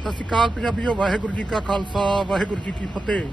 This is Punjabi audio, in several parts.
ਸਤਿ ਸ਼੍ਰੀ ਅਕਾਲ ਪੰਜਾਬੀਓ, ਵਾਹਿਗੁਰੂ ਜੀ ਕਾ ਖਾਲਸਾ, ਵਾਹਿਗੁਰੂ ਜੀ ਕੀ ਫਤਿਹ।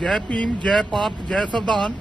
ਜੈ ਭੀਮ, ਜੈ ਭਾਰਤ ਜੈ ਸੰਵਿਧਾਨ।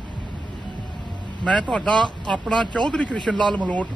ਮੈਂ ਤੁਹਾਡਾ ਆਪਣਾ ਚੌਧਰੀ ਕ੍ਰਿਸ਼ਨ ਲਾਲ ਮਲੋਟ।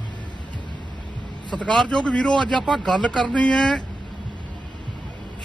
ਸਤਿਕਾਰਯੋਗ ਵੀਰੋ, ਅੱਜ ਆਪਾਂ ਗੱਲ ਕਰਨੀ ਹੈ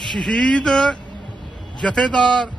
ਸ਼ਹੀਦ ਜਥੇਦਾਰ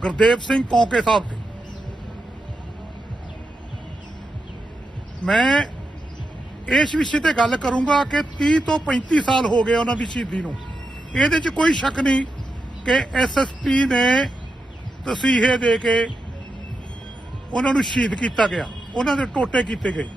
ਗੁਰਦੇਵ ਸਿੰਘ ਕੌਂਕੇ ਸਾਹਿਬ ਤੇ। ਮੈਂ ਇਸ ਵਿਸ਼ੇ ਤੇ ਗੱਲ ਕਰੂੰਗਾ ਕਿ 30 ਤੋਂ 35 ਸਾਲ ਹੋ ਗਏ ਉਹਨਾਂ ਦੀ ਸ਼ਹੀਦੀ ਨੂੰ। ਇਹਦੇ 'ਚ ਕੋਈ ਸ਼ੱਕ ਨਹੀਂ ਕਿ ਐਸਐਸਪੀ ਨੇ ਤਸੀਹੇ ਦੇ ਕੇ ਉਹਨਾਂ ਨੂੰ ਸ਼ਹੀਦ ਕੀਤਾ ਗਿਆ। ਉਹਨਾਂ ਦੇ ਟੋਟੇ ਕੀਤੇ ਗਏ।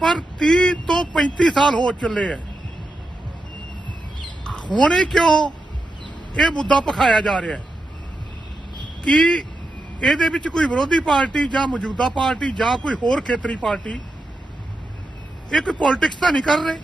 ਪਰ 30 ਤੋਂ 35 ਸਾਲ ਹੋ ਚੱਲੇ ਐ। ਹੁਣੇ ਕਿਉਂ ਇਹ ਮੁੱਦਾ ਪਖਾਇਆ ਜਾ ਰਿਹਾ ਹੈ ਕਿ ਇਹਦੇ ਵਿੱਚ ਕੋਈ ਵਿਰੋਧੀ ਪਾਰਟੀ ਜਾਂ ਮੌਜੂਦਾ ਪਾਰਟੀ ਜਾਂ ਕੋਈ ਹੋਰ ਖੇਤਰੀ ਪਾਰਟੀ ਇਹ ਕੋਈ ਪੋਲਿਟਿਕਸ ਤਾਂ ਨਹੀਂ ਕਰ ਰਹੇ?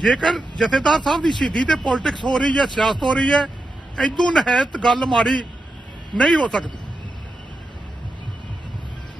ਜੇਕਰ ਜਥੇਦਾਰ ਸਾਹਿਬ ਦੀ ਸ਼ਹੀਦੀ ਤੇ ਪੋਲਿਟਿਕਸ ਹੋ ਰਹੀ ਹੈ, ਸਿਆਸਤ ਹੋ ਰਹੀ ਹੈ ਐਦੋਂ ਨਹਾਇਤ ਗੱਲ ਮਾੜੀ ਨਹੀਂ ਹੋ ਸਕਦੀ।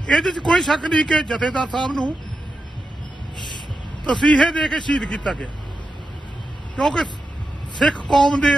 ਇਹਦੇ 'ਚ ਕੋਈ ਸ਼ੱਕ ਨਹੀਂ ਕਿ ਜਥੇਦਾਰ ਸਾਹਿਬ ਨੂੰ ਤਸੀਹੇ ਦੇ ਕੇ ਸ਼ਹੀਦ ਕੀਤਾ ਗਿਆ। ਕਿਉਂਕਿ ਸਿੱਖ ਕੌਮ ਦੇ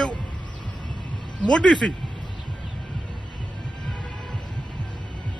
ਮੋਢੀ ਸੀ।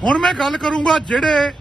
ਹੁਣ ਮੈਂ ਗੱਲ ਕਰੂੰਗਾ ਜਿਹੜੇ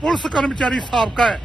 ਪੁਲਿਸ ਕਰਮਚਾਰੀ ਸਾਬਕਾ ਹੈ।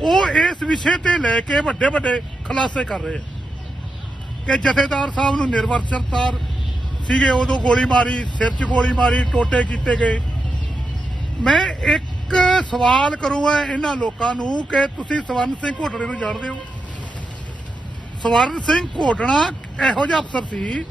ਉਹ ਇਸ ਵਿਸ਼ੇ ਤੇ ਲੈ ਕੇ ਵੱਡੇ ਵੱਡੇ ਖੁਲਾਸੇ ਕਰ ਰਹੇ ਆ। ਕਿ ਜਥੇਦਾਰ ਸਾਹਿਬ ਨੂੰ ਨਿਰਵਰ ਨਿਰਵਰਚਰਤਾਰ ਸੀਗੇ, ਉਦੋਂ ਗੋਲੀ ਮਾਰੀ, ਸਿਰ 'ਚ ਗੋਲੀ ਮਾਰੀ, ਟੋਟੇ ਕੀਤੇ ਗਏ। ਮੈਂ ਇੱਕ ਸਵਾਲ ਕਰੂੰਗਾ ਇਹਨਾਂ ਲੋਕਾਂ ਨੂੰ ਕਿ ਤੁਸੀਂ ਸਵਰਨ ਸਿੰਘ ਘੋਟੜੇ ਨੂੰ ਜਾਣਦੇ ਹੋ? ਸਵਰਨ ਸਿੰਘ ਘੋਟਣਾ ਇਹੋ ਜਿਹਾ ਅਫਸਰ ਸੀ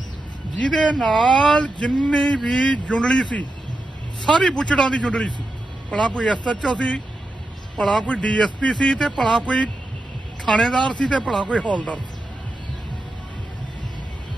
ਜਿਹਦੇ ਨਾਲ ਜਿੰਨੀ ਵੀ ਜੁੰਡਲੀ ਸੀ, ਸਾਰੀ ਬੁੱਚੜਾਂ ਦੀ ਜੁੰਡਲੀ ਸੀ। ਭਲਾ ਕੋਈ ਐਸਐਚਓ ਸੀ ਭਲਾ ਕੋਈ ਡੀਐਸਪੀ ਸੀ ਤੇ ਭਲਾ ਕੋਈ ਥਾਣੇਦਾਰ ਸੀ ਤੇ ਭਲਾ ਕੋਈ ਹੌਲਦਾਰ ਸੀ।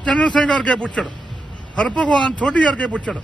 ਚੰਨਨ ਸਿੰਘ ਵਰਗੇ ਹਰ ਭਗਵਾਨ ਥੋੜੀ ਵਰਗੇ ਪੁੱਛੜ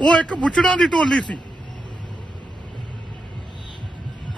ਉਹ ਇੱਕ ਬੁੱਚੜਾਂ ਦੀ ਟੋਲੀ ਸੀ।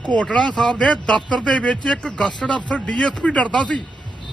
ਕੋਟੜਾ ਸਾਹਿਬ ਦੇ ਦਫ਼ਤਰ ਦੇ ਵਿੱਚ ਇੱਕ ਗਸਟਡ ਅਫਸਰ ਡੀਐਸਪੀ ਡਰਦਾ ਸੀ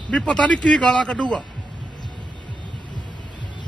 ਵੀ ਪਤਾ ਨਹੀਂ ਕੀ ਗਾਲਾਂ ਕੱਢੂਗਾ।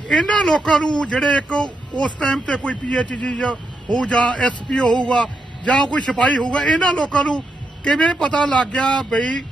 ਇਹਨਾਂ ਲੋਕਾਂ ਨੂੰ ਜਿਹੜੇ ਇੱਕ ਉਸ ਟਾਈਮ ਤੇ ਕੋਈ ਪੀਐਚਡੀ ਜਾਂ ਹੋਊ ਜਾਂ ਐਸਪੀਓ ਹੋਊਗਾ ਜਾਂ ਕੋਈ ਸਿਪਾਹੀ ਹੋਊਗਾ, ਇਹਨਾਂ ਲੋਕਾਂ ਨੂੰ ਕਿਵੇਂ ਪਤਾ ਲੱਗ ਗਿਆ ਬਈ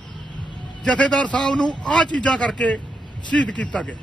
ਜਥੇਦਾਰ ਸਾਹਿਬ ਨੂੰ ਆਹ ਚੀਜ਼ਾਂ ਕਰਕੇ ਸ਼ਹੀਦ ਕੀਤਾ ਗਿਆ?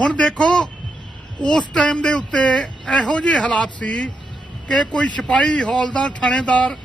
ਹੁਣ ਦੇਖੋ, ਉਸ ਟਾਈਮ ਦੇ ਉੱਤੇ ਇਹੋ ਜਿਹੇ ਹਾਲਾਤ ਸੀ ਕਿ ਕੋਈ ਸਿਪਾਹੀ, ਹੌਲਦਾਰ, ਥਾਣੇਦਾਰ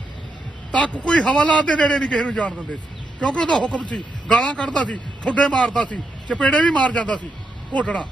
ਤੱਕ ਕੋਈ ਹਵਾਲਾਤ ਦੇ ਨੇੜੇ ਨਹੀਂ ਕਿਸੇ ਨੂੰ ਜਾਣ ਦਿੰਦੇ ਸੀ। ਕਿਉਂਕਿ ਉਹਦਾ ਹੁਕਮ ਸੀ, ਗਾਲਾਂ ਕੱਢਦਾ ਸੀ, ਠੁੱਡੇ ਮਾਰਦਾ ਸੀ, ਚਪੇੜੇ ਵੀ ਮਾਰ ਜਾਂਦਾ ਸੀ, ਘੋਟਣਾ।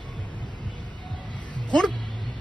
ਹੁਣ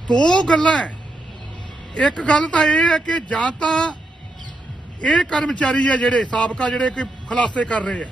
ਦੋ ਗੱਲਾਂ ਹੈ ਇੱਕ ਗੱਲ ਤਾਂ ਇਹ ਹੈ ਕਿ ਜਾਂ ਤਾਂ ਇਹ ਕਰਮਚਾਰੀ ਹੈ ਜਿਹੜੇ, ਸਾਬਕਾ ਜਿਹੜੇ ਕਿ ਖੁਲਾਸੇ ਕਰ ਰਹੇ ਆ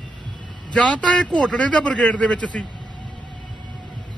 ਜਾਂ ਤਾਂ ਇਹ ਘੋਟੜੇ ਦੇ ਬ੍ਰਿਗੇਡ ਦੇ ਵਿੱਚ ਸੀ,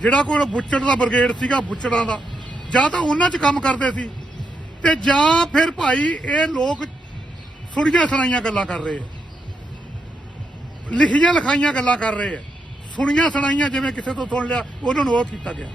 ਜਿਹੜਾ ਕੋਲ ਬੁੱਚੜ ਦਾ ਬ੍ਰਿਗੇਡ ਸੀਗਾ, ਬੁੱਚੜਾਂ ਦਾ, ਜਾਂ ਤਾਂ ਉਹਨਾਂ 'ਚ ਕੰਮ ਕਰਦੇ ਸੀ, ਤੇ ਜਾਂ ਫਿਰ ਭਾਈ ਇਹ ਲੋਕ ਸੁਣੀਆਂ ਸੁਣਾਈਆਂ ਗੱਲਾਂ ਕਰ ਰਹੇ ਆ ਲਿਖੀਆਂ ਲਿਖਾਈਆਂ ਗੱਲਾਂ ਕਰ ਰਹੇ ਆ ਸੁਣੀਆਂ ਸੁਣਾਈਆਂ ਜਿਵੇਂ ਕਿਸੇ ਤੋਂ ਸੁਣ ਲਿਆ, ਉਹਨਾਂ ਨੂੰ ਉਹ ਕੀਤਾ ਗਿਆ।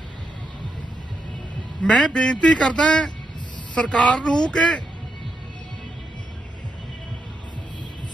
ਮੈਂ ਬੇਨਤੀ ਕਰਦਾ ਹਾਂ ਸਰਕਾਰ ਨੂੰ ਕਿ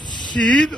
ਸ਼ਹੀਦ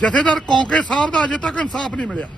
ਜਥੇਦਾਰ ਕੌਂਕੇ ਸਾਹਿਬ ਦਾ ਅਜੇ ਤੱਕ ਇਨਸਾਫ ਨਹੀਂ ਮਿਲਿਆ।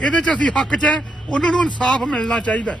ਇਹਦੇ 'ਚ ਅਸੀਂ ਹੱਕ 'ਚ ਹੈ, ਉਹਨਾਂ ਨੂੰ ਇਨਸਾਫ ਮਿਲਣਾ ਚਾਹੀਦਾ ਹੈ।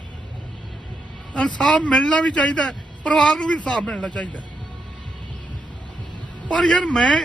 ਇਨਸਾਫ ਮਿਲਣਾ ਵੀ ਚਾਹੀਦਾ ਪਰਿਵਾਰ ਨੂੰ ਵੀ ਇਨਸਾਫ ਮਿਲਣਾ ਚਾਹੀਦਾ ਪਰ ਯਾਰ ਮੈਂ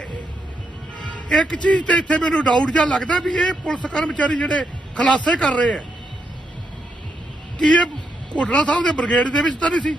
ਇੱਕ ਚੀਜ਼ ਤੇ ਇੱਥੇ ਮੈਨੂੰ ਡਾਊਟ ਜਿਹਾ ਲੱਗਦਾ ਵੀ ਇਹ ਪੁਲਿਸ ਕਰਮਚਾਰੀ ਜਿਹੜੇ ਖਲਾਸੇ ਕਰ ਰਹੇ ਆ ਕੀ ਇਹ ਕੋਟੜਾ ਸਾਹਿਬ ਦੇ ਬ੍ਰਿਗੇਡ ਦੇ ਵਿੱਚ ਤਾਂ ਨਹੀਂ ਸੀ।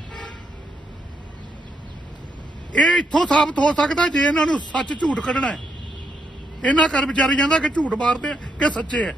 ਇਹ ਇੱਥੋਂ ਸਾਬਤ ਹੋ ਸਕਦਾ ਜੇ ਇਹਨਾਂ ਨੂੰ ਸੱਚ ਝੂਠ ਕੱਢਣਾ ਹੈ। ਇਹਨਾਂ ਕਰਮਚਾਰੀਆਂ ਦਾ ਕਿ ਝੂਠ ਮਾਰਦੇ ਆ, ਕਿ ਸੱਚੇ ਹੈ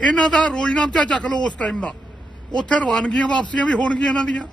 ਇਹਨਾਂ ਦਾ ਰੋਜ਼ਨਾਮਚਾ ਚੱਕ ਲਓ ਉਸ ਟਾਈਮ ਦਾ। ਉੱਥੇ ਰਵਾਨਗੀਆਂ ਵਾਪਸੀਆਂ ਵੀ ਹੋਣਗੀਆਂ ਇਹਨਾਂ ਦੀਆਂ।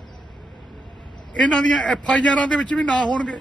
ਇਹਨਾਂ ਦੀਆਂ ਐਫ ਆਈ ਆਰਾਂ ਦੇ ਵਿੱਚ ਵੀ ਨਾ ਹੋਣਗੇ।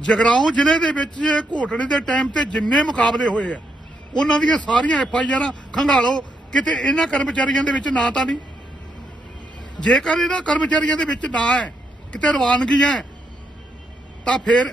ਜਗਰਾਉਂ ਜ਼ਿਲ੍ਹੇ ਦੇ ਵਿੱਚ ਘੋਟੜੇ ਦੇ ਟਾਈਮ ਤੇ ਜਿੰਨੇ ਮੁਕਾਬਲੇ ਹੋਏ ਆ, ਉਹਨਾਂ ਦੀਆਂ ਸਾਰੀਆਂ ਐਫ ਆਈ ਆਰਾਂ ਖੰਗਾਲੋ, ਕਿਤੇ ਇਹਨਾਂ ਕਰਮਚਾਰੀਆਂ ਦੇ ਵਿੱਚ ਨਾ ਤਾਂ ਨਹੀਂ। ਜੇਕਰ ਇਹਨਾਂ ਕਰਮਚਾਰੀਆਂ ਦੇ ਵਿੱਚ ਨਾ ਹੈ, ਕਿਤੇ ਰਵਾਨਗੀਆਂ ਹੈ, ਤਾਂ ਫਿਰ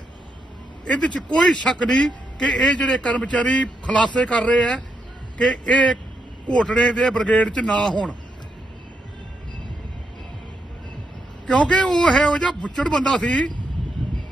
ਇਹਦੇ 'ਚ ਕੋਈ ਸ਼ੱਕ ਨਹੀਂ ਕਿ ਇਹ ਜਿਹੜੇ ਕਰਮਚਾਰੀ ਖੁਲਾਸੇ ਕਰ ਰਹੇ ਹੈ, ਕਿ ਇਹ ਘੋਟੜੇ ਦੇ ਬ੍ਰਿਗੇਡ 'ਚ ਨਾ ਹੋਣ। ਕਿਉਂਕਿ ਉਹ ਹੈ ਉਹ ਜਿਹਾ ਬੁੱਚੜ ਬੰਦਾ ਸੀ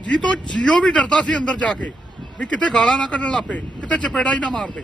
ਜੀ ਤੋਂ ਜੀਓ ਵੀ ਡਰਦਾ ਸੀ ਅੰਦਰ ਜਾ ਕੇ, ਵੀ ਕਿਤੇ ਗਾਲਾਂ ਨਾ ਕੱਢਣ ਲੱਪੇ ਕਿਤੇ ਚਪੇੜਾ ਹੀ ਨਾ ਮਾਰਦੇ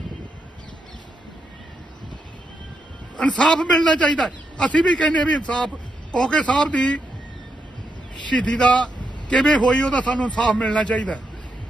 ਇਨਸਾਫ ਮਿਲਣਾ ਚਾਹੀਦਾ ਅਸੀਂ ਵੀ ਕਹਿੰਦੇ ਹਾਂ ਵੀ ਇਨਸਾਫ ਓਕੇ ਸਾਹਿਬ ਦੀ ਸ਼ਹੀਦੀ ਦਾ ਕਿਵੇਂ ਹੋਈ, ਉਹਦਾ ਸਾਨੂੰ ਇਨਸਾਫ ਮਿਲਣਾ ਚਾਹੀਦਾ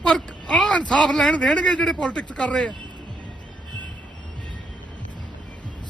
ਪਰ ਆ ਇਨਸਾਫ ਲੈਣ ਦੇਣਗੇ ਜਿਹੜੇ ਪੋਲਿਟਿਕਸ ਕਰ ਰਹੇ ਆ।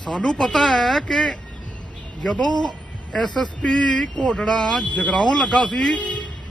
ਸਾਨੂੰ ਪਤਾ ਹੈ ਕਿ ਜਦੋਂ ਐਸਐਸਪੀ ਘੋਟੜਾ ਜਗਰਾਉਣ ਲੱਗਾ ਸੀ,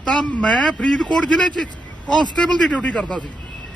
ਤਾਂ ਮੈਂ ਫਰੀਦਕੋਟ ਜ਼ਿਲ੍ਹੇ 'ਚ ਕਾਂਸਟੇਬਲ ਦੀ ਡਿਊਟੀ ਕਰਦਾ ਸੀ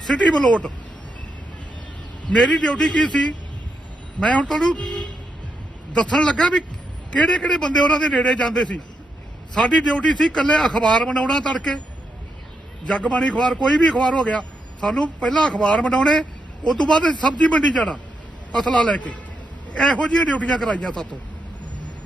ਸਿਟੀ ਬਲੋਟ। ਮੇਰੀ ਡਿਊਟੀ ਕੀ ਸੀ? ਮੈਂ ਹੁਣ ਤੁਹਾਨੂੰ ਦੱਸਣ ਲੱਗਾ ਵੀ ਕਿਹੜੇ ਕਿਹੜੇ ਬੰਦੇ ਉਹਨਾਂ ਦੇ ਨੇੜੇ ਜਾਂਦੇ ਸੀ। ਸਾਡੀ ਡਿਊਟੀ ਸੀ ਇਕੱਲੇ ਅਖਬਾਰ ਬਣਾਉਣਾ ਤੜਕੇ। ਜਗਬਾਣੀ ਅਖਬਾਰ ਕੋਈ ਵੀ ਅਖਬਾਰ ਹੋ ਗਿਆ, ਸਾਨੂੰ ਪਹਿਲਾਂ ਅਖਬਾਰ ਬਣਾਉਣੇ ਉਸ ਤੋਂ ਬਾਅਦ ਸਬਜ਼ੀ ਮੰਡੀ ਜਾਣਾ, ਅਸਲਾ ਲੈ ਕੇ। ਇਹੋ ਜਿਹੀਆਂ ਡਿਊਟੀਆਂ ਕਰਾਈਆਂ ਸਾਤੋਂ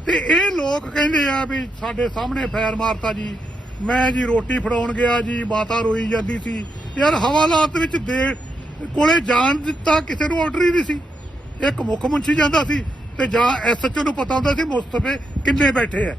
ਤੇ। ਇਹ ਲੋਕ ਕਹਿੰਦੇ ਆ ਵੀ ਸਾਡੇ ਸਾਹਮਣੇ ਫੈਰ ਮਾਰਤਾ ਜੀ, ਮੈਂ ਜੀ ਰੋਟੀ ਫੜਾਉਣ ਗਿਆ ਜੀ, ਮਾਤਾ ਰੋਈ ਜਾਂਦੀ ਸੀ। ਯਾਰ ਹਵਾਲਾਤ ਵਿੱਚ ਦੇ ਕੋਲੇ ਜਾਣ ਦਿੱਤਾ, ਕਿਸੇ ਨੂੰ ਆਰਡਰ ਹੀ ਨਹੀਂ ਸੀ। ਇੱਕ ਮੁੱਖ ਮੁੰਸ਼ੀ ਜਾਂਦਾ ਸੀ ਤੇ ਜਾਂ ਐਸਐਚਓ ਨੂੰ ਪਤਾ ਹੁੰਦਾ ਸੀ ਮੁਸਤਫੇ ਕਿੰਨੇ ਬੈਠੇ ਆ।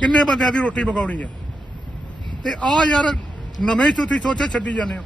ਕਿੰਨੇ ਬੰਦਿਆਂ ਦੀ ਰੋਟੀ ਮਗਾਉਣੀ ਹੈ ਤੇ ਆ ਯਾਰ, ਨਵੇਂ ਤੁਸੀਂ ਸੋਚੇ ਛੱਡੀ ਜਾਂਦੇ ਹੋ।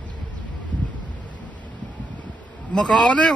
ਮੁਕਾਬਲੇ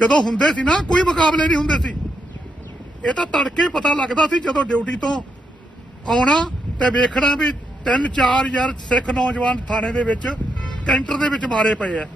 ਜਦੋਂ ਹੁੰਦੇ ਸੀ ਨਾ, ਕੋਈ ਮੁਕਾਬਲੇ ਨਹੀਂ ਹੁੰਦੇ ਸੀ। ਇਹ ਤਾਂ ਤੜਕੇ ਪਤਾ ਲੱਗਦਾ ਸੀ ਜਦੋਂ ਡਿਊਟੀ ਤੋਂ ਆਉਣਾ ਤੇ ਵੇਖਣਾ ਵੀ ਤਿੰਨ ਚਾਰ ਯਾਰ ਸਿੱਖ ਨੌਜਵਾਨ ਥਾਣੇ ਦੇ ਵਿੱਚ ਕੈਂਟਰ ਦੇ ਵਿੱਚ ਮਾਰੇ ਪਏ ਆ।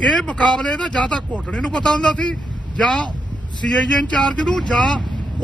ਇਹ ਮੁਕਾਬਲੇ ਦਾ ਜਾਂ ਤਾਂ ਘੋਟਣੇ ਨੂੰ ਪਤਾ ਹੁੰਦਾ ਸੀ ਜਾਂ ਸੀਆਈਏ ਇੰਚਾਰਜ ਨੂੰ ਜਾਂ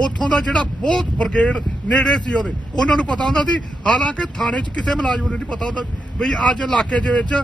ਉੱਥੋਂ ਦਾ ਜਿਹੜਾ ਬਹੁਤ ਬ੍ਰਿਗੇਡ ਨੇੜੇ ਸੀ ਉਹਦੇ। ਉਹਨਾਂ ਨੂੰ ਪਤਾ ਹੁੰਦਾ ਸੀ। ਹਾਲਾਂਕਿ ਥਾਣੇ 'ਚ ਕਿਸੇ ਮੁਲਾਜ਼ਮ ਨੂੰ ਨਹੀਂ ਪਤਾ ਹੁੰਦਾ ਵੀ ਅੱਜ ਇਲਾਕੇ ਦੇ ਵਿੱਚ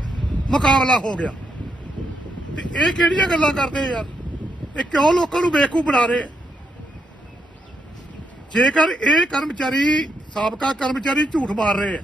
ਮੁਕਾਬਲਾ ਹੋ ਗਿਆ। ਤੇ ਇਹ ਕਿਹੜੀਆਂ ਗੱਲਾਂ ਕਰਦੇ ਯਾਰ? ਇਹ ਕਿਉਂ ਲੋਕਾਂ ਨੂੰ ਬੇਵਕੂਫ ਬਣਾ ਰਹੇ ਆ? ਜੇਕਰ ਇਹ ਕਰਮਚਾਰੀ, ਸਾਬਕਾ ਕਰਮਚਾਰੀ ਝੂਠ ਮਾਰ ਰਹੇ ਆ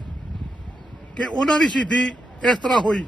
ਕਿ ਉਹਨਾਂ ਦੀ ਸ਼ਹੀਦੀ ਇਸ ਤਰ੍ਹਾਂ ਹੋਈ,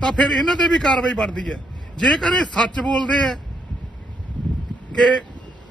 ਤਾਂ ਫਿਰ ਇਹਨਾਂ ਤੇ ਵੀ ਕਾਰਵਾਈ ਬਣਦੀ ਹੈ। ਜੇਕਰ ਇਹ ਸੱਚ ਬੋਲਦੇ ਆ ਕਿ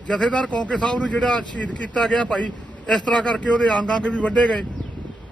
ਜਥੇਦਾਰ ਕੌਂਕੇ ਸਾਹਿਬ ਨੂੰ ਜਿਹੜਾ ਸ਼ਹੀਦ ਕੀਤਾ ਗਿਆ ਭਾਈ, ਇਸ ਤਰ੍ਹਾਂ ਕਰਕੇ ਉਹਦੇ ਅੰਗ ਅੰਗ ਵੀ ਵੱਢੇ ਗਏ।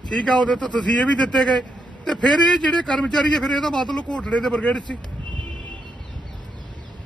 ਠੀਕ ਆ, ਉਹਦੇ ਤੋਂ ਤਸੀਹੇ ਵੀ ਦਿੱਤੇ ਗਏ। ਤੇ ਫਿਰ ਇਹ ਜਿਹੜੇ ਕਰਮਚਾਰੀ ਹੈ ਫਿਰ ਇਹਦਾ ਮਤਲਬ ਘੋਟੜੇ ਦੇ ਬ੍ਰਿਗੇਡ ਸੀ।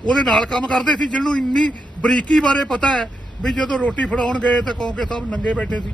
ਉਹਦੇ ਨਾਲ ਕੰਮ ਕਰਦੇ ਸੀ, ਜਿਹਨੂੰ ਇੰਨੀ ਬਰੀਕੀ ਬਾਰੇ ਪਤਾ ਹੈ ਵੀ ਜਦੋਂ ਰੋਟੀ ਫੜਾਉਣ ਗਏ ਤਾਂ ਕੌਂਕੇ ਸਾਹਿਬ ਨੰਗੇ ਬੈਠੇ ਸੀ।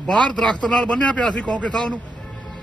ਬਾਹਰ ਦਰਖਤ ਨਾਲ ਬੰਨਿਆ ਪਿਆ ਸੀ ਕੌਂਕੇ ਸਾਹਿਬ ਨੂੰ।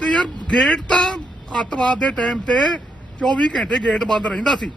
ਤੇ ਯਾਰ, ਗੇਟ ਤਾਂ ਅੱਤਵਾਦ ਦੇ ਟਾਈਮ ਤੇ 24 ਘੰਟੇ ਗੇਟ ਬੰਦ ਰਹਿੰਦਾ ਸੀ।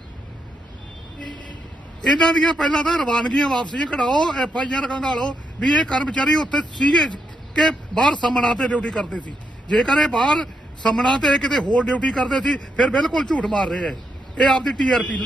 ਇਹਨਾਂ ਦੀਆਂ ਪਹਿਲਾਂ ਤਾਂ ਰਵਾਨਗੀਆਂ ਵਾਪਸੀਆਂ ਕਢਾਓ, ਐਫ ਆਈ ਆਰ ਕੰਗਾਲੋ ਵੀ ਇਹ ਕਰਮਚਾਰੀ ਉੱਥੇ ਸੀਗੇ ਕਿ ਬਾਹਰ ਸਮਣਾ ਤੇ ਡਿਊਟੀ ਕਰਦੇ ਸੀ। ਜੇਕਰ ਇਹ ਬਾਹਰ ਸਮਣਾ ਤੇ ਕਿਤੇ ਹੋਰ ਡਿਊਟੀ ਕਰਦੇ ਸੀ, ਫਿਰ ਬਿਲਕੁਲ ਝੂਠ ਮਾਰ ਰਹੇ ਆ ਇਹ। ਆਪਦੀ ਟੀਆਰਪੀ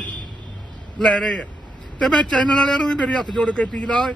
ਲੈ ਰਹੇ ਆ। ਤੇ ਮੈਂ ਚੈਨਲ ਵਾਲਿਆਂ ਨੂੰ ਵੀ ਮੇਰੇ ਹੱਥ ਜੋੜ ਕੇ ਅਪੀਲ ਆ,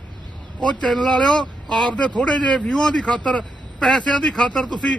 ਉਹ ਚੈਨਲ ਵਾਲਿਓ, ਆਪਦੇ ਥੋੜੇ ਜਿਹੇ ਵਿਊਆਂ ਦੀ ਖਾਤਰ, ਪੈਸਿਆਂ ਦੀ ਖਾਤਰ ਤੁਸੀਂ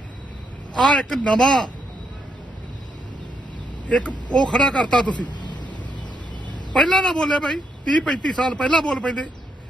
ਆ ਇੱਕ ਨਵਾਂ, ਇੱਕ ਉਹ ਖੜਾ ਕਰਤਾ ਤੁਸੀਂ। ਪਹਿਲਾਂ ਨਾ ਬੋਲੇ ਭਾਈ 30 35 ਸਾਲ ਪਹਿਲਾਂ ਬੋਲ ਪੈਂਦੇ।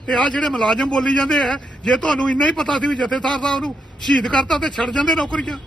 ਤੇ ਆ ਜਿਹੜੇ ਮੁਲਾਜ਼ਮ ਬੋਲੀ ਜਾਂਦੇ ਆ, ਜੇ ਤੁਹਾਨੂੰ ਇੰਨਾ ਹੀ ਪਤਾ ਸੀ ਵੀ ਜਥੇਦਾਰ ਸਾਹਿਬ ਨੂੰ ਸ਼ਹੀਦ ਕਰਤਾ ਤੇ ਛੱਡ ਜਾਂਦੇ ਨੌਕਰੀਆਂ,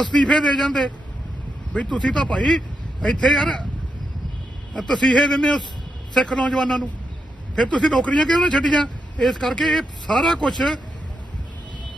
ਅਸਤੀਫੇ ਦੇ ਜਾਂਦੇ। ਵੀ ਤੁਸੀਂ ਤਾਂ ਭਾਈ ਇੱਥੇ ਯਾਰ ਤਸੀਹੇ ਦਿੰਦੇ ਹੋ ਸਿੱਖ ਨੌਜਵਾਨਾਂ ਨੂੰ। ਫਿਰ ਤੁਸੀਂ ਨੌਕਰੀਆਂ ਕਿਉਂ ਨਾ ਛੱਡੀਆਂ? ਇਸ ਕਰਕੇ ਇਹ ਸਾਰਾ ਕੁਝ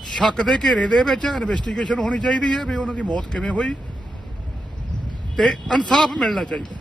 ਸ਼ੱਕ ਦੇ ਘੇਰੇ ਦੇ ਵਿੱਚ ਇਨਵੈਸਟੀਗੇਸ਼ਨ ਹੋਣੀ ਚਾਹੀਦੀ ਹੈ ਵੀ ਉਹਨਾਂ ਦੀ ਮੌਤ ਕਿਵੇਂ ਹੋਈ। ਤੇ ਇਨਸਾਫ ਮਿਲਣਾ ਚਾਹੀਦਾ।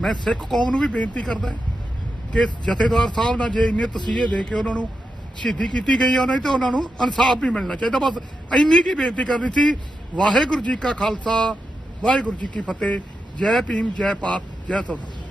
ਮੈਂ ਸਿੱਖ ਕੌਮ ਨੂੰ ਵੀ ਬੇਨਤੀ ਕਰਦਾ ਕਿ ਜਥੇਦਾਰ ਸਾਹਿਬ ਨਾਲ ਜੇ ਇੰਨੇ ਤਸੀਹੇ ਦੇ ਕੇ ਉਹਨਾਂ ਨੂੰ ਸ਼ਹੀਦੀ ਕੀਤੀ ਗਈ ਆ ਉਹਨਾਂ ਦੀ, ਤੇ ਉਹਨਾਂ ਨੂੰ ਇਨਸਾਫ ਵੀ ਮਿਲਣਾ ਚਾਹੀਦਾ। ਬਸ ਇੰਨੀ ਕੀ ਬੇਨਤੀ ਕਰਨੀ ਸੀ, ਵਾਹਿਗੁਰੂ ਜੀ ਕਾ ਖਾਲਸਾ, ਵਾਹਿਗੁਰੂ ਜੀ ਕੀ ਫਤਿਹ, ਜੈ ਭੀਮ, ਜੈ ਪਾਤ ਜੈ ਸੋਨਾ।